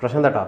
പ്രശാന്തേട്ടാ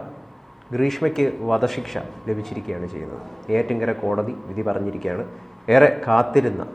ഗ്രീഷ്മയ്ക്ക് വധശിക്ഷ ലഭിച്ചിരിക്കുകയാണ് ചെയ്യുന്നത്. ഏറ്റിങ്കര കോടതി വിധി പറഞ്ഞിരിക്കുകയാണ് ഏറെ കാത്തിരുന്ന.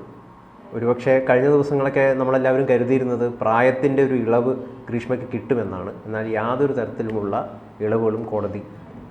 ഒരുപക്ഷെ കഴിഞ്ഞ ദിവസങ്ങളൊക്കെ നമ്മളെല്ലാവരും കരുതിയിരുന്നത് പ്രായത്തിന്റെ ഒരു ഇളവ് ഗ്രീഷ്മയ്ക്ക് കിട്ടുമെന്നാണ്. എന്നാൽ യാതൊരു തരത്തിലുമുള്ള ഇളവുകളും കോടതി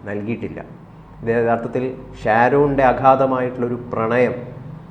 നൽകിയിട്ടില്ല. ഇത് യഥാർത്ഥത്തിൽ ഷാരോണിന്റെ അഗാധമായിട്ടുള്ളൊരു പ്രണയം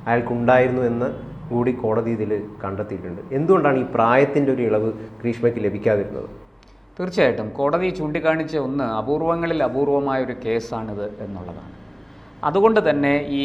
അയാൾക്കുണ്ടായിരുന്നു എന്ന് കൂടി കോടതി ഇതിൽ കണ്ടെത്തിയിട്ടുണ്ട്. എന്തുകൊണ്ടാണ് ഈ പ്രായത്തിന്റെ ഒരു ഇളവ് ഗ്രീഷ്മയ്ക്ക് ലഭിക്കാതിരുന്നത്? തീർച്ചയായിട്ടും കോടതി ചൂണ്ടിക്കാണിച്ച ഒന്ന് അപൂർവങ്ങളിൽ അപൂർവമായ ഒരു കേസാണിത് എന്നുള്ളതാണ്. അതുകൊണ്ട് തന്നെ ഈ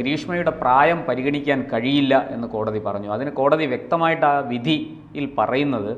ഗ്രീഷ്മയുടെ പ്രായം പരിഗണിക്കാൻ കഴിയില്ല എന്ന് കോടതി പറഞ്ഞു. അതിന് കോടതി വ്യക്തമായിട്ട് ആ വിധിയിൽ പറയുന്നത്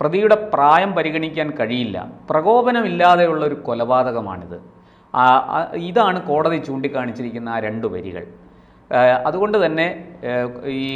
പ്രതിയുടെ പ്രായം പരിഗണിക്കാൻ കഴിയില്ല. പ്രകോപനമില്ലാതെയുള്ള ഒരു കൊലപാതകമാണിത് ഇതാണ് കോടതി ചൂണ്ടിക്കാണിച്ചിരിക്കുന്ന ആ രണ്ട് വരികൾ. അതുകൊണ്ട് തന്നെ ഈ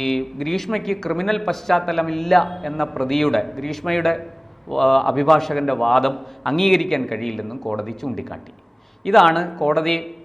ഗ്രീഷ്മയ്ക്ക് ക്രിമിനൽ പശ്ചാത്തലമില്ല എന്ന പ്രതിയുടെ ഗ്രീഷ്മയുടെ ആ, അഭിഭാഷകന്റെ വാദം അംഗീകരിക്കാൻ കഴിയില്ലെന്നും കോടതി ചൂണ്ടിക്കാട്ടി. ഇതാണ് കോടതി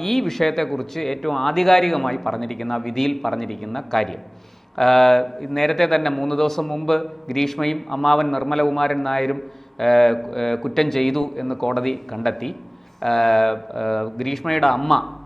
ഈ വിഷയത്തെക്കുറിച്ച് ഏറ്റവും ആധികാരികമായി പറഞ്ഞിരിക്കുന്ന വിധിയിൽ പറഞ്ഞിരിക്കുന്ന കാര്യം. നേരത്തെ തന്നെ മൂന്ന് ദിവസം മുമ്പ് ഗ്രീഷ്മയും അമ്മാവൻ നിർമ്മലകുമാരൻ നായരും കുറ്റം ചെയ്തു എന്ന് കോടതി കണ്ടെത്തി. ഗ്രീഷ്മയുടെ അമ്മ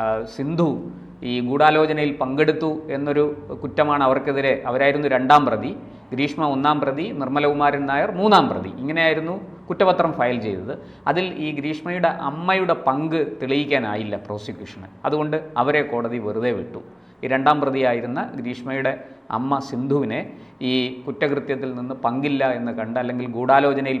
സിന്ധു ഈ ഗൂഢാലോചനയിൽ പങ്കെടുത്തു എന്നൊരു കുറ്റമാണ് അവർക്കെതിരെ അവരായിരുന്നു രണ്ടാം പ്രതി. ഗ്രീഷ്മ ഒന്നാം പ്രതി നിർമ്മലകുമാരൻ നായർ മൂന്നാം പ്രതി. ഇങ്ങനെയായിരുന്നു കുറ്റപത്രം ഫയൽ ചെയ്തത്. അതിൽ ഈ ഗ്രീഷ്മയുടെ അമ്മയുടെ പങ്ക് തെളിയിക്കാനായില്ല പ്രോസിക്യൂഷന്. അതുകൊണ്ട് അവരെ കോടതി വെറുതെ വിട്ടു. ഈ രണ്ടാം പ്രതിയായിരുന്ന ഗ്രീഷ്മയുടെ അമ്മ സിന്ധുവിനെ ഈ കുറ്റകൃത്യത്തിൽ നിന്ന് പങ്കില്ല എന്ന് കണ്ട് അല്ലെങ്കിൽ ഗൂഢാലോചനയിൽ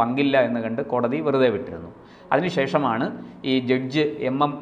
പങ്കില്ല എന്ന് കണ്ട് കോടതി വെറുതെ വിട്ടിരുന്നു. അതിനുശേഷമാണ് ഈ judge M M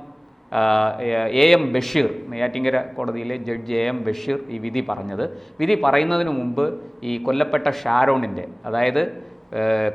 A M Basheer Neyyattinkara കോടതിയിലെ ജഡ്ജ് എ എം ബഷീർ ഈ വിധി പറഞ്ഞത്. വിധി പറയുന്നതിന് മുമ്പ് ഈ കൊല്ലപ്പെട്ട ഷാരോണിന്റെ അതായത്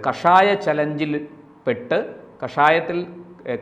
കഷായ ചലഞ്ചിൽ പെട്ട് കഷായത്തിൽ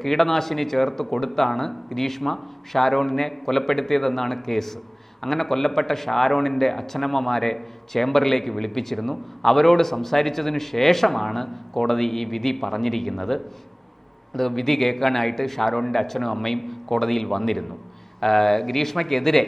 കീടനാശിനി ചേർത്ത് കൊടുത്താണ് ഗ്രീഷ്മ ഷാരോണിനെ കൊലപ്പെടുത്തിയതെന്നാണ് കേസ്. അങ്ങനെ കൊല്ലപ്പെട്ട ഷാരോണിന്റെ അച്ഛനമ്മമാരെ ചേംബറിലേക്ക് വിളിപ്പിച്ചിരുന്നു. അവരോട് സംസാരിച്ചതിന് ശേഷമാണ് കോടതി ഈ വിധി പറഞ്ഞിരിക്കുന്നത്. അത് വിധി കേൾക്കാനായിട്ട് ഷാരോണിന്റെ അച്ഛനും അമ്മയും കോടതിയിൽ വന്നിരുന്നു. ഗ്രീഷ്മയ്ക്കെതിരെ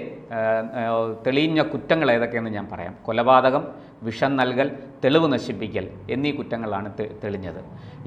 തെളിഞ്ഞ കുറ്റങ്ങൾ ഏതൊക്കെയെന്ന് ഞാൻ പറയാം. കൊലപാതകം വിഷം നൽകൽ തെളിവ് നശിപ്പിക്കൽ എന്നീ കുറ്റങ്ങളാണ് തെളിഞ്ഞത്.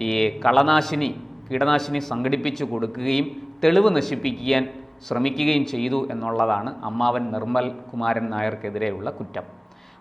ഈ കളനാശിനി കീടനാശിനി സംഘടിപ്പിച്ചു കൊടുക്കുകയും തെളിവ് നശിപ്പിക്കാൻ ശ്രമിക്കുകയും ചെയ്തു എന്നുള്ളതാണ് അമ്മാവൻ നിർമ്മൽ കുമാരൻ നായർക്കെതിരെയുള്ള കുറ്റം.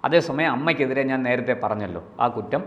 അതേസമയം അമ്മയ്ക്കെതിരെ ഞാൻ നേരത്തെ പറഞ്ഞല്ലോ ആ കുറ്റം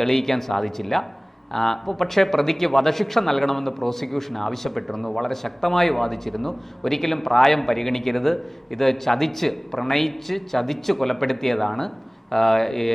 തെളിയിക്കാൻ സാധിച്ചില്ല. പക്ഷേ പ്രതിക്ക് വധശിക്ഷ നൽകണമെന്ന് പ്രോസിക്യൂഷൻ ആവശ്യപ്പെട്ടിരുന്നു. വളരെ ശക്തമായി വാദിച്ചിരുന്നു. ഒരിക്കലും പ്രായം പരിഗണിക്കരുത്. ഇത് ചതിച്ച് പ്രണയിച്ച് ചതിച്ച് കൊലപ്പെടുത്തിയതാണ്.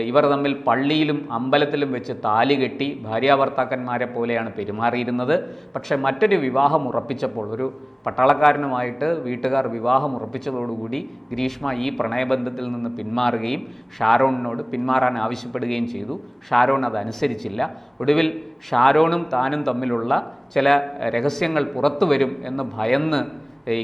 ഇവർ തമ്മിൽ പള്ളിയിലും അമ്പലത്തിലും വെച്ച് താലി കെട്ടി ഭാര്യാഭർത്താക്കന്മാരെ പോലെയാണ് പെരുമാറിയിരുന്നത്. പക്ഷേ മറ്റൊരു വിവാഹം ഉറപ്പിച്ചപ്പോൾ ഒരു പട്ടാളക്കാരനുമായിട്ട് വീട്ടുകാർ വിവാഹം ഉറപ്പിച്ചതോടുകൂടി ഗ്രീഷ്മ ഈ പ്രണയബന്ധത്തിൽ നിന്ന് പിന്മാറുകയും ഷാരോണിനോട് പിന്മാറാൻ ആവശ്യപ്പെടുകയും ചെയ്തു. ഷാരോൺ അതനുസരിച്ചില്ല ഒടുവിൽ ഷാരോണും താനും തമ്മിലുള്ള ചില രഹസ്യങ്ങൾ പുറത്തു വരും എന്ന് ഭയന്ന് ഈ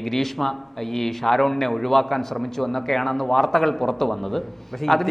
ഗ്രീഷ്മ ഈ ഷാരോണിനെ ഒഴിവാക്കാൻ ശ്രമിച്ചു എന്നൊക്കെയാണ് അന്ന് വാർത്തകൾ പുറത്തു വന്നത്.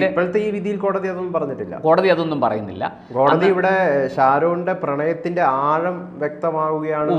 ഇപ്പോഴത്തെ ഈ വിധിയിൽ കോടതി അതൊന്നും പറഞ്ഞിട്ടില്ല. കോടതി അതൊന്നും പറയുന്നില്ല. കോടതി ഇവിടെ ഷാരോണിന്റെ പ്രണയത്തിന്റെ ആഴം വ്യക്തമാവുകയാണ്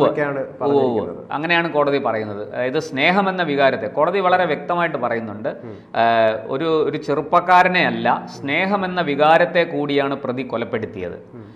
അങ്ങനെയാണ് കോടതി പറയുന്നത്. അതായത് സ്നേഹമെന്ന വികാരത്തെ കോടതി വളരെ വ്യക്തമായിട്ട് പറയുന്നുണ്ട്. ഒരു ഒരു ചെറുപ്പക്കാരനെ അല്ല സ്നേഹം എന്ന വികാരത്തെ കൂടിയാണ് പ്രതി കൊലപ്പെടുത്തിയത്.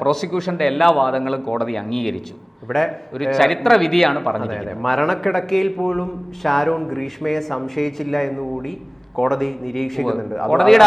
പ്രോസിക്യൂഷന്റെ എല്ലാ വാദങ്ങളും കോടതി അംഗീകരിച്ചു. ഇവിടെ ഒരു ചരിത്ര വിധിയാണ് പറഞ്ഞത് മരണക്കിടക്കയിൽ പോലും ഷാരോൺ ഗ്രീഷ്മയെ സംശയിച്ചില്ല എന്നുകൂടി കോടതി നിരീക്ഷിക്കുന്നുണ്ട്. കോടതിയുടെ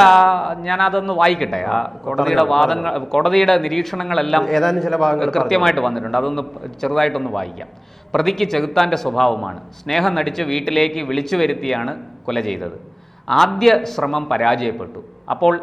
ഞാൻ അതൊന്ന് വായിക്കട്ടെ. ആ കോടതിയുടെ വാദങ്ങൾ കോടതിയുടെ നിരീക്ഷണങ്ങളെല്ലാം ഏതാനും ചില ഭാഗങ്ങൾ കൃത്യമായിട്ട് വന്നിട്ടുണ്ട്. അതൊന്ന് ചെറുതായിട്ടൊന്ന് വായിക്കാം. പ്രതിക്ക് ചെകുത്താന്റെ സ്വഭാവമാണ്. സ്നേഹം നടിച്ച് വീട്ടിലേക്ക് വിളിച്ചു വരുത്തിയാണ് കൊല ചെയ്തത്. ആദ്യ ശ്രമം പരാജയപ്പെട്ടു. അപ്പോൾ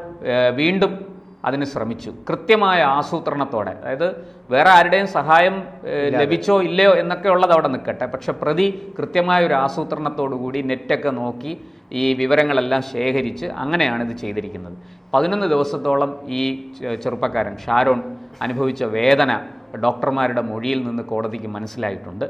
വീണ്ടും അതിന് ശ്രമിച്ചു. കൃത്യമായ ആസൂത്രണത്തോടെ. അതായത് വേറെ ആരുടെയും സഹായം ലഭിച്ചോ ഇല്ലയോ എന്നൊക്കെ ഉള്ളത് അവിടെ നിൽക്കട്ടെ. പക്ഷെ പ്രതി കൃത്യമായ ഒരു ആസൂത്രണത്തോടു കൂടി നെറ്റൊക്കെ നോക്കി ഈ വിവരങ്ങളെല്ലാം ശേഖരിച്ച് അങ്ങനെയാണ് ഇത് ചെയ്തിരിക്കുന്നത്. പതിനൊന്ന് ദിവസത്തോളം ഈ ചെറുപ്പക്കാരൻ ഷാരോൺ അനുഭവിച്ച വേദന ഡോക്ടർമാരുടെ മൊഴിയിൽ നിന്ന് കോടതിക്ക് മനസ്സിലായിട്ടുണ്ട്.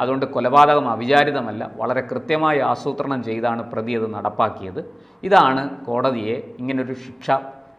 അതുകൊണ്ട് കൊലപാതകം അവിചാരിതമല്ല. വളരെ കൃത്യമായി ആസൂത്രണം ചെയ്താണ് പ്രതി അത് നടപ്പാക്കിയത്. ഇതാണ് കോടതിയെ ഇങ്ങനൊരു ശിക്ഷ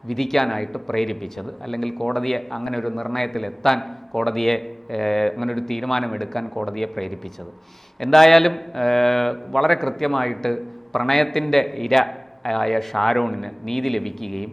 വിധിക്കാനായിട്ട് പ്രേരിപ്പിച്ചത്. അല്ലെങ്കിൽ കോടതിയെ അങ്ങനെ ഒരു നിർണയത്തിലെത്താൻ കോടതിയെ അങ്ങനെ ഒരു തീരുമാനമെടുക്കാൻ കോടതിയെ പ്രേരിപ്പിച്ചത്. എന്തായാലും വളരെ കൃത്യമായിട്ട് പ്രണയത്തിന്റെ ഇര ആയ ഷാരോണിന് നീതി ലഭിക്കുകയും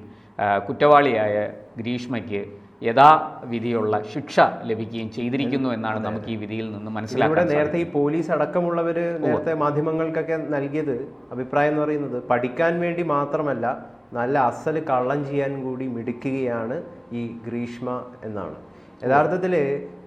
കുറ്റവാളിയായ ഗ്രീഷ്മയ്ക്ക് യഥാവിധിയുള്ള ശിക്ഷ ലഭിക്കുകയും ചെയ്തിരിക്കുന്നു എന്നാണ് നമുക്ക് ഈ വിധിയിൽ നിന്ന് മനസ്സിലാക്കുന്നത് നേരത്തെ ഈ പോലീസ് അടക്കമുള്ളവർ നേരത്തെ മാധ്യമങ്ങൾക്കൊക്കെ നൽകിയത് അഭിപ്രായം എന്ന് പറയുന്നത് പഠിക്കാൻ വേണ്ടി മാത്രമല്ല നല്ല അസൽ കള്ളം ചെയ്യാൻ കൂടി മിടുക്കുകയാണ് ഈ ഗ്രീഷ്മ എന്നാണ്. യഥാർത്ഥത്തിൽ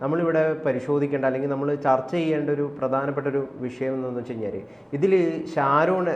നമ്മളിവിടെ പരിശോധിക്കേണ്ട അല്ലെങ്കിൽ നമ്മൾ ചർച്ച ചെയ്യേണ്ട ഒരു പ്രധാനപ്പെട്ട ഒരു വിഷയം എന്ന് വെച്ച് കഴിഞ്ഞാൽ ഇതിൽ ഷാരോൺ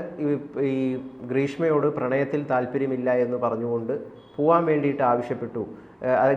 ഈ- ഗ്രീഷ്മയോട് പ്രണയത്തിൽ താല്പര്യമില്ല എന്ന് പറഞ്ഞുകൊണ്ട് പോകാൻ വേണ്ടിയിട്ട് ആവശ്യപ്പെട്ടു.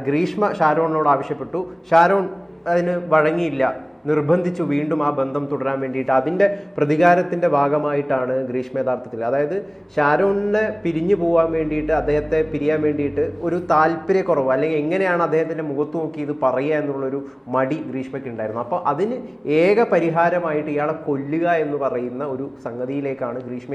ഗ്രീഷ്മ ഷാരോണിനോട് ആവശ്യപ്പെട്ടു. ഷാരോൺ അതിന് വഴങ്ങിയില്ല. നിർബന്ധിച്ചു വീണ്ടും ആ ബന്ധം തുടരാൻ വേണ്ടിയിട്ട് അതിന്റെ പ്രതികാരത്തിന്റെ ഭാഗമായിട്ടാണ് ഗ്രീഷ്മ യഥാർത്ഥത്തിൽ. അതായത് ഷാരോണിനെ പിരിഞ്ഞു പോകാൻ വേണ്ടിയിട്ട് അദ്ദേഹത്തെ പിരിയാൻ വേണ്ടിയിട്ട് ഒരു താല്പര്യക്കുറവ് അല്ലെങ്കിൽ എങ്ങനെയാണ് അദ്ദേഹത്തിന്റെ മുഖത്ത് നോക്കി ഇത് പറയുക എന്നുള്ളൊരു മടി ഗ്രീഷ്മയ്ക്ക് ഉണ്ടായിരുന്നു. അപ്പോൾ അതിന് ഏക പരിഹാരമായിട്ട് ഇയാളെ കൊല്ലുക എന്ന് പറയുന്ന ഒരു സംഗതിയിലേക്കാണ് ഗ്രീഷ്മ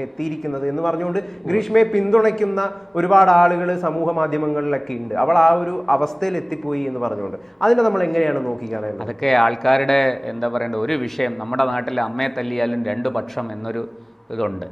എത്തിയിരിക്കുന്നത് എന്ന് പറഞ്ഞുകൊണ്ട് ഗ്രീഷ്മയെ പിന്തുണയ്ക്കുന്ന ഒരുപാട് ആളുകൾ സമൂഹ മാധ്യമങ്ങളിലൊക്കെ ഉണ്ട്. അവൾ ആ ഒരു അവസ്ഥയിൽ എത്തിപ്പോയി എന്ന് പറഞ്ഞുകൊണ്ട്. അതിനെ നമ്മൾ എങ്ങനെയാണ് നോക്കിക്കാണേണ്ടത്? അതൊക്കെ ആൾക്കാരുടെ എന്താ പറയേണ്ട ഒരു വിഷയം നമ്മുടെ നാട്ടിൽ അമ്മയെ തല്ലിയാലും രണ്ട് പക്ഷം എന്നൊരു ഇതുണ്ട്.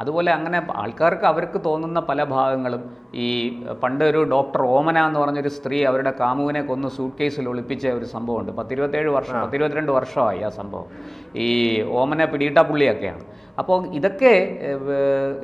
അതുപോലെ അങ്ങനെ ആൾക്കാർക്ക് അവർക്ക് തോന്നുന്ന പല ഭാഗങ്ങളും ഈ പണ്ട് ഒരു ഡോക്ടർ ഓമന എന്ന് പറഞ്ഞൊരു സ്ത്രീ അവരുടെ കാമുവിനെ കൊന്ന് സൂട്ട് കേസിൽ ഒളിപ്പിച്ച ഒരു സംഭവമുണ്ട്. പത്തിരുപത്തേഴ് വർഷം പത്തിരുപത്തിരണ്ട് വർഷമായി ആ സംഭവം. ഈ ഓമന പിടിയിട്ട പുള്ളിയൊക്കെയാണ്. അപ്പോൾ ഇതൊക്കെ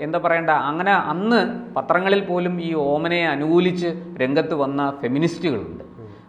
എന്താ പറയണ്ട അങ്ങനെ അന്ന് പത്രങ്ങളിൽ പോലും ഈ ഓമനയെ അനുകൂലിച്ച് രംഗത്ത് വന്ന ഫെമിനിസ്റ്റുകളുണ്ട്.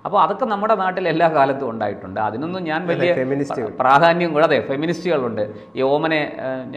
അപ്പോൾ അതൊക്കെ നമ്മുടെ നാട്ടിൽ എല്ലാ കാലത്തും ഉണ്ടായിട്ടുണ്ട്. അതിനൊന്നും ഞാൻ വലിയ പ്രാധാന്യം കൂടെ അതെ ഫെമിനിസ്റ്റുകളുണ്ട് ഈ ഓമനെ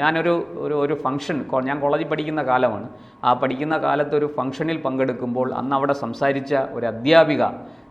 ഞാനൊരു ഒരു ഒരു ഫംഗ്ഷൻ ഞാൻ കോളേജിൽ പഠിക്കുന്ന കാലമാണ്. ആ പഠിക്കുന്ന കാലത്ത് ഒരു ഫംഗ്ഷനിൽ പങ്കെടുക്കുമ്പോൾ അന്ന് അവിടെ സംസാരിച്ച ഒരു അധ്യാപിക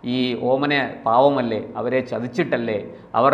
ഈ ഓമനെ പാവമല്ലേ? അവരെ ചതിച്ചിട്ടല്ലേ? അവർ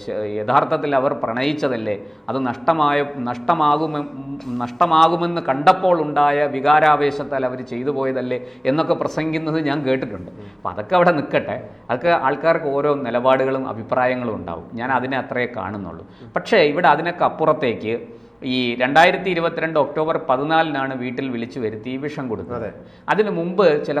യഥാർത്ഥത്തിൽ അവർ പ്രണയിച്ചതല്ലേ? അത് നഷ്ടമായ നഷ്ടമാകുമെന്ന് നഷ്ടമാകുമെന്ന് കണ്ടപ്പോൾ ഉണ്ടായ വികാരാവേശത്താൽ അവർ ചെയ്തു പോയതല്ലേ എന്നൊക്കെ പ്രസംഗിക്കുന്നത് ഞാൻ കേട്ടിട്ടുണ്ട്. അപ്പം അതൊക്കെ അവിടെ നിൽക്കട്ടെ. അതൊക്കെ ആൾക്കാർക്ക് ഓരോ നിലപാടുകളും അഭിപ്രായങ്ങളും ഉണ്ടാവും. ഞാൻ അതിനെ അത്രേ കാണുന്നുള്ളൂ. പക്ഷേ ഇവിടെ അതിനൊക്കെ അപ്പുറത്തേക്ക് ഈ രണ്ടായിരത്തി ഇരുപത്തിരണ്ട് ഒക്ടോബർ പതിനാലിനാണ് വീട്ടിൽ വിളിച്ചു വരുത്തി വിഷം കൊടുക്കുന്നത് അതിനു മുമ്പ് ചില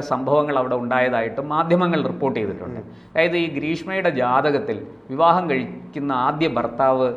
സംഭവങ്ങൾ അവിടെ ഉണ്ടായതായിട്ട് മാധ്യമങ്ങൾ റിപ്പോർട്ട് ചെയ്തിട്ടുണ്ട്. അതായത് ഈ ഗ്രീഷ്മയുടെ ജാതകത്തിൽ വിവാഹം കഴിക്കുന്ന ആദ്യ ഭർത്താവ്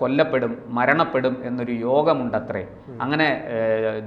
കൊല്ലപ്പെടും മരണപ്പെടും എന്നൊരു യോഗമുണ്ടത്രേ. അങ്ങനെ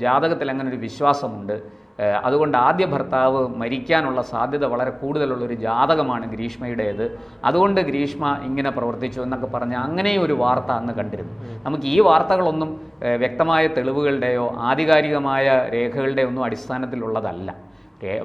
ജാതകത്തിൽ അങ്ങനെ ഒരു വിശ്വാസമുണ്ട്. അതുകൊണ്ട് ആദ്യ ഭർത്താവ് മരിക്കാനുള്ള സാധ്യത വളരെ കൂടുതലുള്ളൊരു ജാതകമാണ് ഗ്രീഷ്മയുടേത്. അതുകൊണ്ട് ഗ്രീഷ്മ ഇങ്ങനെ പ്രവർത്തിച്ചു എന്നൊക്കെ പറഞ്ഞ് അങ്ങനെയും ഒരു വാർത്ത അന്ന് കണ്ടിരുന്നു. നമുക്ക് ഈ വാർത്തകളൊന്നും വ്യക്തമായ തെളിവുകളുടെയോ ആധികാരികമായ രേഖകളുടെയോ ഒന്നും അടിസ്ഥാനത്തിലുള്ളതല്ല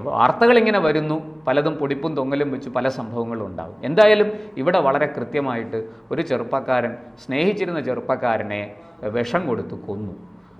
വാർത്തകളിങ്ങനെ വരുന്നു പലതും പൊടിപ്പും തൊങ്ങലും വെച്ച് പല സംഭവങ്ങളും ഉണ്ടാകും എന്തായാലും ഇവിടെ വളരെ കൃത്യമായിട്ട് ഒരു ചെറുപ്പക്കാരൻ സ്നേഹിച്ചിരുന്ന ചെറുപ്പക്കാരനെ വിഷം കൊടുത്തു കൊന്നു.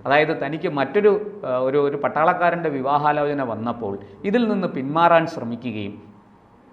അതായത് തനിക്ക് മറ്റൊരു ഒരു ഒരു പട്ടാളക്കാരന്റെ വിവാഹാലോചന വന്നപ്പോൾ ഇതിൽ നിന്ന് പിന്മാറാൻ ശ്രമിക്കുകയും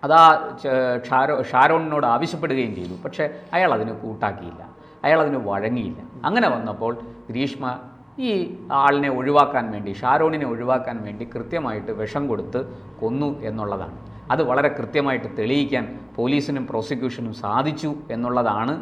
അതാ ഷാരോ ഷാരോണിനോട് ആവശ്യപ്പെടുകയും ചെയ്തു. പക്ഷേ അയാൾ അതിന് കൂട്ടാക്കിയില്ല. അയാൾ അതിന് വഴങ്ങിയില്ല. അങ്ങനെ വന്നപ്പോൾ ഗ്രീഷ്മ ഈ ആളിനെ ഒഴിവാക്കാൻ വേണ്ടി ഷാരോണിനെ ഒഴിവാക്കാൻ വേണ്ടി കൃത്യമായിട്ട് വിഷം കൊടുത്ത് കൊന്നു എന്നുള്ളതാണ്. അത് വളരെ കൃത്യമായിട്ട് തെളിയിക്കാൻ പോലീസിനും പ്രോസിക്യൂഷനും സാധിച്ചു എന്നുള്ളതാണ്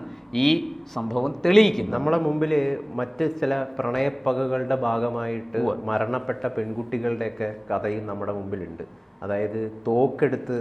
ഈ സംഭവം തെളിയിക്കുന്നത്. നമ്മുടെ മുമ്പിൽ മറ്റ് ചില പ്രണയപ്പകകളുടെ ഭാഗമായിട്ട് മരണപ്പെട്ട പെൺകുട്ടികളുടെയൊക്കെ കഥയും നമ്മുടെ മുമ്പിലുണ്ട്. അതായത് തോക്കെടുത്ത്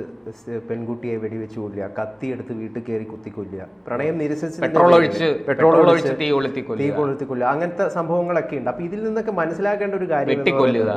പെൺകുട്ടിയെ വെടിവെച്ച് കൊല്ലുക കത്തിയെടുത്ത് വീട്ടിൽ കയറി കുത്തിക്കൊല്ലുക പ്രണയം നിരസിച്ച് പെട്രോൾ ഒഴിച്ച് പെട്രോൾ ഒഴിച്ച് തീ കൊളുത്തി തീ കൊളുത്തി കൊല്ലുക. അങ്ങനത്തെ സംഭവങ്ങളൊക്കെ ഉണ്ട്. അപ്പൊ ഇതിൽ നിന്നൊക്കെ മനസ്സിലാക്കേണ്ട ഒരു കാര്യം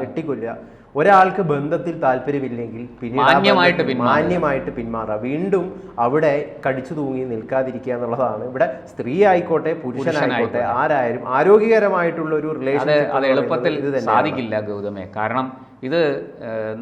വെട്ടിക്കൊല്ലുക. ഒരാൾക്ക് ബന്ധത്തിൽ താല്പര്യമില്ലെങ്കിൽ പിന്നീട് മാന്യമായിട്ട്. മാന്യമായിട്ട് പിന്മാറുക. വീണ്ടും അവിടെ കടിച്ചു തൂങ്ങി നിൽക്കാതിരിക്കുക എന്നുള്ളതാണ്. ഇവിടെ സ്ത്രീ ആയിക്കോട്ടെ പുരുഷനായിക്കോട്ടെ ആരായാലും ആരോഗ്യകരമായിട്ടുള്ള ഒരു റിലേഷൻ അത് എളുപ്പത്തിൽ ഇത് സാധിക്കില്ല ഗൗതമേ. കാരണം ഇത്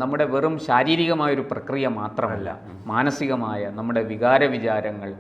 നമ്മുടെ വെറും ശാരീരികമായ ഒരു പ്രക്രിയ മാത്രമല്ല മാനസികമായ നമ്മുടെ വികാര വിചാരങ്ങൾ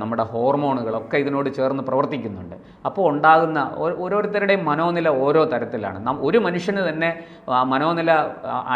നമ്മുടെ ഹോർമോണുകളൊക്കെ ഇതിനോട് ചേർന്ന് പ്രവർത്തിക്കുന്നുണ്ട്. അപ്പോൾ ഉണ്ടാകുന്ന ഓരോരുത്തരുടെയും മനോനില ഓരോ തരത്തിലാണ്. നാം ഒരു മനുഷ്യന് തന്നെ മനോനില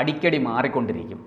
അടിക്കടി മാറിക്കൊണ്ടിരിക്കും.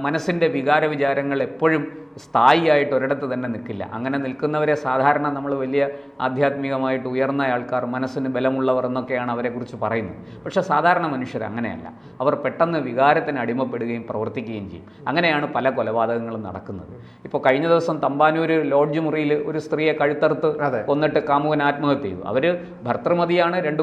മനസ്സിന്റെ വികാര വിചാരങ്ങൾ എപ്പോഴും സ്ഥായിയായിട്ട് ഒരിടത്ത് തന്നെ നിൽക്കില്ല. അങ്ങനെ നിൽക്കുന്നവരെ സാധാരണ നമ്മൾ വലിയ ആധ്യാത്മികമായിട്ട് ഉയർന്ന ആൾക്കാർ മനസ്സിന് ബലമുള്ളവർ എന്നൊക്കെയാണ് അവരെക്കുറിച്ച് പറയുന്നത്. പക്ഷേ സാധാരണ മനുഷ്യർ അങ്ങനെയല്ല. അവർ പെട്ടെന്ന് വികാരത്തിന് അടിമപ്പെടുകയും പ്രവർത്തിക്കുകയും ചെയ്യും. അങ്ങനെയാണ് പല കൊലപാതകങ്ങളും നടക്കുന്നത്. ഇപ്പോൾ കഴിഞ്ഞ ദിവസം തമ്പാനൂർ ലോഡ്ജ് മുറിയിൽ ഒരു സ്ത്രീയെ കഴുത്തറുത്ത് കൊന്നിട്ട് കാമുകൻ ആത്മഹത്യ ചെയ്തു. അവർ ഭർത്തൃമതിയാണ് രണ്ട്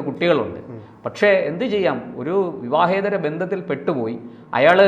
കുട്ടികളുണ്ട്. പക്ഷേ എന്ത് ചെയ്യാം? ഒരു വിവാഹേതര ബന്ധത്തിൽ പെട്ടുപോയി. അയാൾ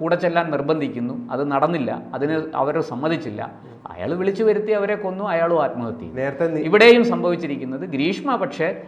കൂടെ ചെല്ലാൻ നിർബന്ധിക്കുന്നു. അത് നടന്നില്ല. അതിന് അവർ സമ്മതിച്ചില്ല. അയാൾ വിളിച്ചു വരുത്തി അവരെ കൊന്നു. അയാളും ആത്മഹത്യ നേരത്തെ ഇവിടെയും സംഭവിച്ചിരിക്കുന്നത് ഗ്രീഷ്മ പക്ഷേ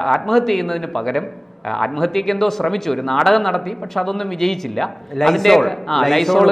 ആത്മഹത്യ ചെയ്യുന്നതിന് പകരം ആത്മഹത്യക്ക് എന്തോ ശ്രമിച്ചു ഒരു നാടകം നടത്തി പക്ഷെ അതൊന്നും വിജയിച്ചില്ല. ലൈസോൾ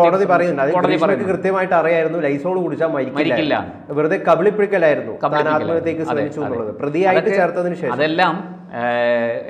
കോടതി പറയുന്നുണ്ട്. കൃത്യമായിട്ട് അറിയായിരുന്നു ലൈസോൾ കുടിച്ചാൽ മരിക്കില്ല. വെറുതെ കബളിപ്പിടിക്കലായിരുന്നു. ആത്മഹത്യക്ക് ശ്രമിച്ചു എന്നുള്ളത്. പ്രതിയായിട്ട് ചേർത്തതിന് ശേഷം. അതെല്ലാം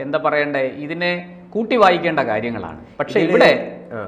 എന്താ പറയണ്ടേ ഇതിനെ കൂട്ടി വായിക്കേണ്ട കാര്യങ്ങളാണ്. പക്ഷെ ഇവിടെ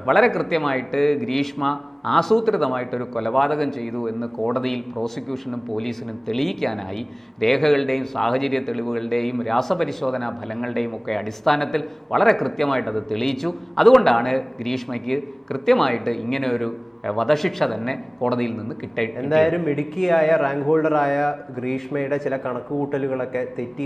വളരെ കൃത്യമായിട്ട് ഗ്രീഷ്മ ആസൂത്രിതമായിട്ടൊരു കൊലപാതകം ചെയ്തു എന്ന് കോടതിയിൽ പ്രോസിക്യൂഷനും പോലീസിനും തെളിയിക്കാനായി രേഖകളുടെയും സാഹചര്യ തെളിവുകളുടെയും രാസപരിശോധനാ ഫലങ്ങളുടെയും ഒക്കെ അടിസ്ഥാനത്തിൽ വളരെ കൃത്യമായിട്ട് അത് തെളിയിച്ചു. അതുകൊണ്ടാണ് ഗ്രീഷ്മയ്ക്ക് കൃത്യമായിട്ട് ഇങ്ങനെ ഒരു ഏഹ്, വധശിക്ഷ തന്നെ കോടതിയിൽ നിന്ന് കിട്ടി എന്തായാലും മിടുക്കിയായ റാങ്ക് ഹോൾഡറായ ഗ്രീഷ്മയുടെ ചില കണക്കുകൂട്ടലുകളൊക്കെ തെറ്റി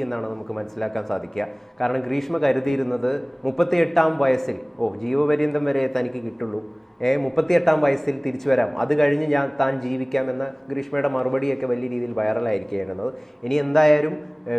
എന്നാണ് നമുക്ക് മനസ്സിലാക്കാൻ സാധിക്കുക. കാരണം ഗ്രീഷ്മ കരുതിയിരുന്നത് മുപ്പത്തിയെട്ടാം വയസ്സിൽ ഓ ജീവപര്യന്തം വരെ തനിക്ക് കിട്ടുള്ളൂ. ഏ മുപ്പത്തിയെട്ടാം വയസ്സിൽ തിരിച്ചു വരാം. അത് കഴിഞ്ഞ് ഞാൻ താൻ ജീവിക്കാമെന്ന ഗ്രീഷ്മയുടെ മറുപടിയൊക്കെ വലിയ രീതിയിൽ വൈറലായിരിക്കുകയായിരുന്നത് ഇനി എന്തായാലും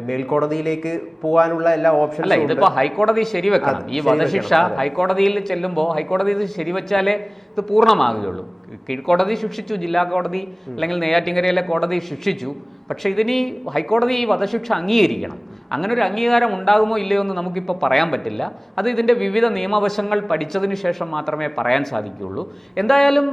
മേൽക്കോടതിയിലേക്ക് പോകാനുള്ള എല്ലാ അല്ല ഇതിപ്പോൾ ഇതിപ്പോ ഹൈക്കോടതി ശരിവെക്കണം. ഈ വധശിക്ഷ ഹൈക്കോടതിയിൽ ചെല്ലുമ്പോൾ ഹൈക്കോടതിയിൽ ശരിവെച്ചാലേ ഇത് പൂർണമാകുകയുള്ളൂ. കീഴ്ക്കോടതി ശിക്ഷിച്ചു ജില്ലാ കോടതി അല്ലെങ്കിൽ നെയ്യാറ്റിൻകരയിലെ കോടതി ശിക്ഷിച്ചു. പക്ഷേ ഇതിനി ഹൈക്കോടതി ഈ വധശിക്ഷ അംഗീകരിക്കണം. അങ്ങനെ ഒരു അംഗീകാരം ഉണ്ടാകുമോ ഇല്ലയോ എന്ന് നമുക്കിപ്പോൾ പറയാൻ പറ്റില്ല. അത് ഇതിന്റെ വിവിധ നിയമവശങ്ങൾ പഠിച്ചതിന് ശേഷം മാത്രമേ പറയാൻ സാധിക്കുകയുള്ളൂ. എന്തായാലും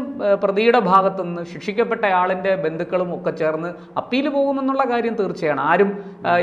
പ്രതിയുടെ ഭാഗത്തുനിന്ന് ശിക്ഷിക്കപ്പെട്ട ആളിന്റെ ബന്ധുക്കളും ഒക്കെ ചേർന്ന് അപ്പീൽ പോകുമെന്നുള്ള കാര്യം തീർച്ചയാണ്. ആരും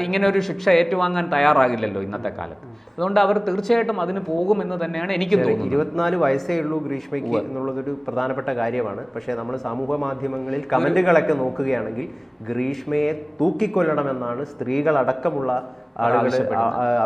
ഇങ്ങനെ ഒരു ശിക്ഷ ഏറ്റുവാങ്ങാൻ തയ്യാറാകില്ലല്ലോ ഇന്നത്തെ കാലത്ത്. അതുകൊണ്ട് അവർ തീർച്ചയായിട്ടും അതിന് പോകുമെന്ന് തന്നെയാണ് എനിക്ക് തോന്നുന്നത്. ഇരുപത്തിനാല് വയസ്സേ ഉള്ളൂ ഗ്രീഷ്മയ്ക്ക് എന്നുള്ളതൊരു പ്രധാനപ്പെട്ട കാര്യമാണ്. പക്ഷേ നമ്മൾ സമൂഹ മാധ്യമങ്ങളിൽ കമന്റുകളൊക്കെ നോക്കുകയാണെങ്കിൽ ഗ്രീഷ്മയെ തൂക്കിക്കൊല്ലണമെന്നാണ് സ്ത്രീകളടക്കമുള്ള ആളുകൾ.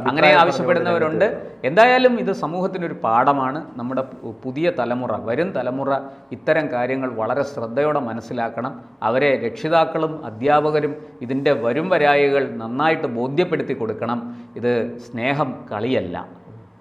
അങ്ങനെ ആവശ്യപ്പെടുന്നവരുണ്ട്. എന്തായാലും ഇത് സമൂഹത്തിനൊരു പാഠമാണ്. നമ്മുടെ പുതിയ തലമുറ വരും തലമുറ ഇത്തരം കാര്യങ്ങൾ വളരെ ശ്രദ്ധയോടെ മനസ്സിലാക്കണം. അവരെ രക്ഷിതാക്കളും അധ്യാപകരും ഇതിന്റെ വരും വരായികൾ നന്നായിട്ട് ബോധ്യപ്പെടുത്തി കൊടുക്കണം. ഇത് സ്നേഹം കളിയല്ല.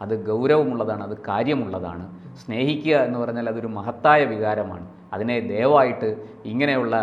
അത് ഗൗരവമുള്ളതാണ് അത് കാര്യമുള്ളതാണ്. സ്നേഹിക്കുക എന്ന് പറഞ്ഞാൽ അതൊരു മഹത്തായ വികാരമാണ്. അതിനെ ദയവായിട്ട് ഇങ്ങനെയുള്ള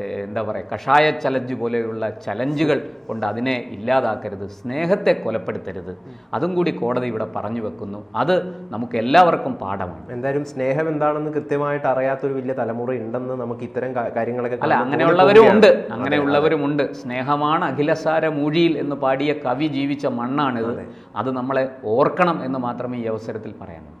എന്താ പറയുക കഷായ ചലഞ്ച് പോലെയുള്ള ചലഞ്ചുകൾ കൊണ്ട് അതിനെ ഇല്ലാതാക്കരുത് സ്നേഹത്തെ കൊലപ്പെടുത്തരുത്. അതും കൂടി കോടതി ഇവിടെ പറഞ്ഞു വെക്കുന്നു. അത് നമുക്ക് എല്ലാവർക്കും പാഠമാണ്. എന്തായാലും സ്നേഹം എന്താണെന്ന് കൃത്യമായിട്ട് അറിയാത്തൊരു വലിയ തലമുറ ഉണ്ടെന്ന് നമുക്ക് ഇത്തരം കാര്യങ്ങളൊക്കെ അല്ല അങ്ങനെയുള്ളവരുമുണ്ട് അങ്ങനെയുള്ളവരും ഉണ്ട്. അങ്ങനെയുള്ളവരുമുണ്ട്. സ്നേഹമാണ് അഖിലസാര മൂഴിയിൽ എന്ന് പാടിയ കവി ജീവിച്ച മണ്ണാണിത്. അത് നമ്മളെ ഓർക്കണം എന്ന് മാത്രമേ ഈ അവസരത്തിൽ പറയാനുള്ളൂ.